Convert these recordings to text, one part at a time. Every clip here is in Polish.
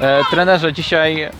E, trenerze, dzisiaj e,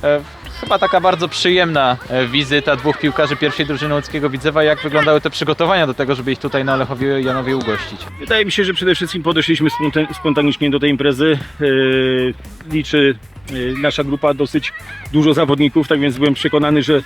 chyba taka bardzo przyjemna e, wizyta dwóch piłkarzy pierwszej drużyny łódzkiego Widzewa. Jak wyglądały te przygotowania do tego, żeby ich tutaj na Olechowie Janowie ugościć? Wydaje mi się, że przede wszystkim podeszliśmy spontan- spontanicznie do tej imprezy. Yy, liczy yy, nasza grupa dosyć dużo zawodników, tak więc byłem przekonany, że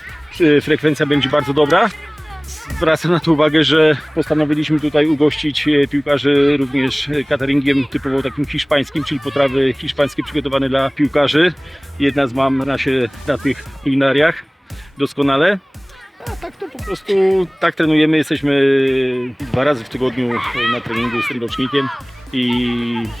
frekwencja będzie bardzo dobra. Zwracam na to uwagę, że postanowiliśmy tutaj ugościć e, piłkarzy również e, cateringiem typowo takim hiszpańskim, czyli potrawy hiszpańskie przygotowane dla piłkarzy. Jedna z mam na się na tych kulinariach doskonale. A tak to po prostu tak trenujemy. Jesteśmy dwa razy w tygodniu na treningu z tym rocznikiem i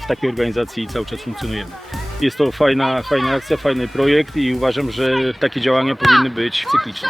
w takiej organizacji cały czas funkcjonujemy. Jest to fajna, fajna akcja, fajny projekt i uważam, że takie działania powinny być cykliczne.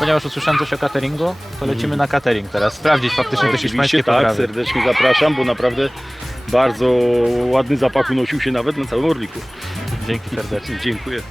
Ponieważ usłyszałem coś o cateringu, to lecimy na catering teraz. Sprawdzić faktycznie te hiszpańskie Oczywiście tak, potrawy. serdecznie zapraszam, bo naprawdę bardzo ładny zapach unosił się nawet na całym Orliku. Dzięki serdecznie. Dziękuję.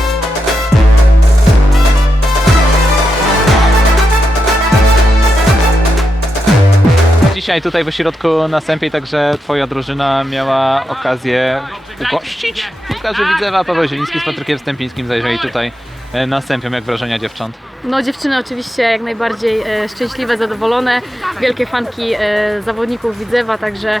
Dzisiaj tutaj w ośrodku na Sępie także twoja drużyna miała okazję ugościć piłkarzy Widzewa. Paweł Zieliński z Patrykiem Stępińskim zajrzeli tutaj e, na Sępią. Jak wrażenia dziewcząt? No dziewczyny oczywiście jak najbardziej e, szczęśliwe, zadowolone, wielkie fanki e, zawodników Widzewa, także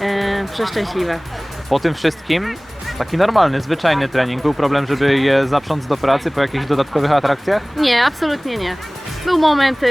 e, przeszczęśliwe. Po tym wszystkim taki normalny, zwyczajny trening. Był problem, żeby je zaprząc do pracy po jakichś dodatkowych atrakcjach? Nie, absolutnie nie. Był moment e,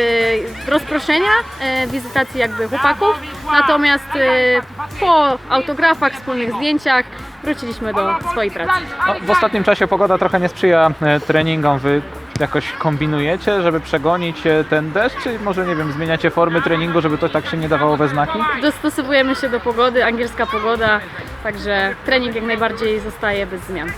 rozproszenia, e, wizytacji jakby chłopaków, natomiast e, po autografach, wspólnych zdjęciach wróciliśmy do swojej pracy. No, w ostatnim czasie pogoda trochę nie sprzyja e, treningom. Wy jakoś kombinujecie, żeby przegonić e, ten deszcz, czy może, nie wiem, zmieniacie formy treningu, żeby to tak się nie dawało we znaki? Dostosowujemy się do pogody, angielska pogoda, także trening jak najbardziej zostaje bez zmian.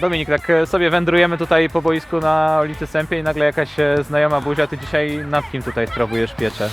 Dominik, tak e, sobie wędrujemy tutaj po boisku na ulicy Sępie i nagle jakaś e, znajoma buzia, ty dzisiaj nad kim tutaj sprawujesz pieczę?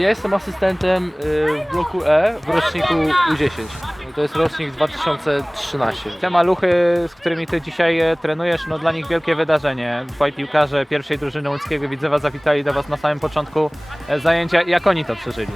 Ja jestem asystentem w bloku E w roczniku U10. To jest rocznik 2013. Te maluchy, z którymi ty dzisiaj e, trenujesz, no dla nich wielkie wydarzenie. Dwaj piłkarze pierwszej drużyny łódzkiego Widzewa zawitali do was na samym początku e, zajęcia. Jak oni to przeżyli?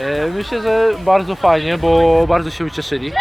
E, Myślę, że bardzo fajnie, bo bardzo się ucieszyli.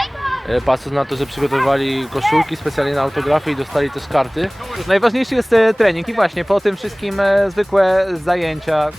e, Patrząc na to, że przygotowali koszulki specjalnie na autografy i dostali też karty. Najważniejszy jest e, trening i właśnie po tym wszystkim e, zwykłe zajęcia.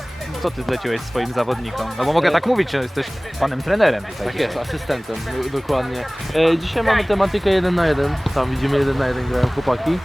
Co ty zleciłeś swoim zawodnikom? No bo mogę tak mówić, że jesteś panem trenerem tutaj. Tak dzisiaj. jest, asystentem, do- dokładnie. E, Dzisiaj mamy tematykę 1 na 1. Tam widzimy 1 na 1 grają chłopaki. I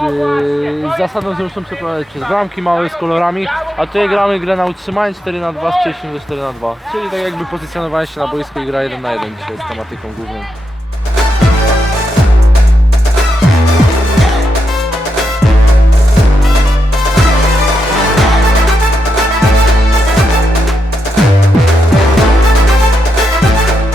Z, e, z zasadą, muszą przeprowadzać przez bramki małe z kolorami, a tutaj gramy grę na utrzymanie 4 na 2 z przejściem do 4 na 2. Czyli tak jakby pozycjonowanie się na boisku i gra 1 na 1 dzisiaj jest tematyką główną.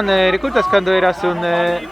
Juan, eh, ¿recuerdas cuando eras un eh,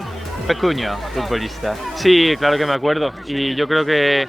pequeño futbolista? Sí, claro que me acuerdo. Y yo creo que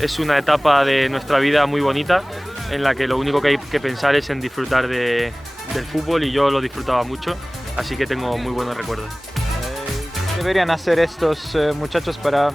es una etapa de nuestra vida muy bonita en la que lo único que hay que pensar es en disfrutar de- del fútbol y yo lo disfrutaba mucho, así que tengo muy buenos recuerdos. Eh, deberían hacer estos eh, muchachos para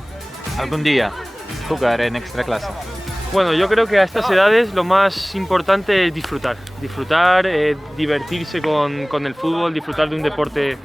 algún día jugar en extra clase. Bueno, yo creo que a estas edades lo más importante es disfrutar. Disfrutar, eh, divertirse con, con el fútbol, disfrutar de un deporte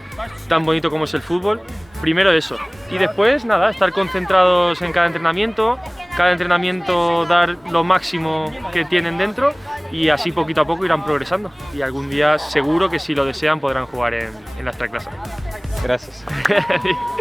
tan bonito como es el fútbol. Primero eso. Y después, nada, estar concentrados en cada entrenamiento, cada entrenamiento dar lo máximo que tienen dentro y así poquito a poco irán progresando. Y algún día seguro que si lo desean podrán jugar en, en la extraclasa. Gracias.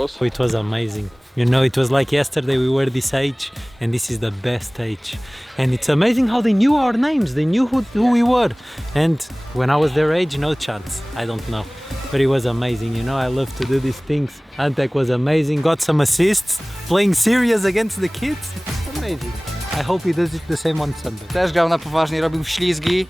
Was? Oh, it was amazing. You know, it was like yesterday we were this age, and this is the best age. And it's amazing how they knew our names, they knew who, who we were. And when I was their age, no chance. I don't know. But it was amazing, you know. I love to do these things. Antek was amazing, got some assists, playing serious against the kids. Amazing. I hope he does it the same on Sunday. Też grał na poważnie, robił ślizgi.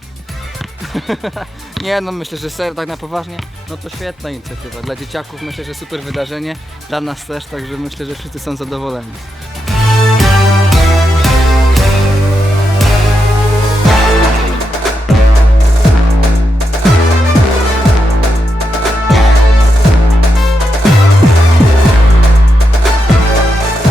Nie no, myślę, że ser tak na poważnie, no to świetna inicjatywa. Dla dzieciaków myślę, że super wydarzenie, dla nas też, także myślę, że wszyscy są zadowoleni.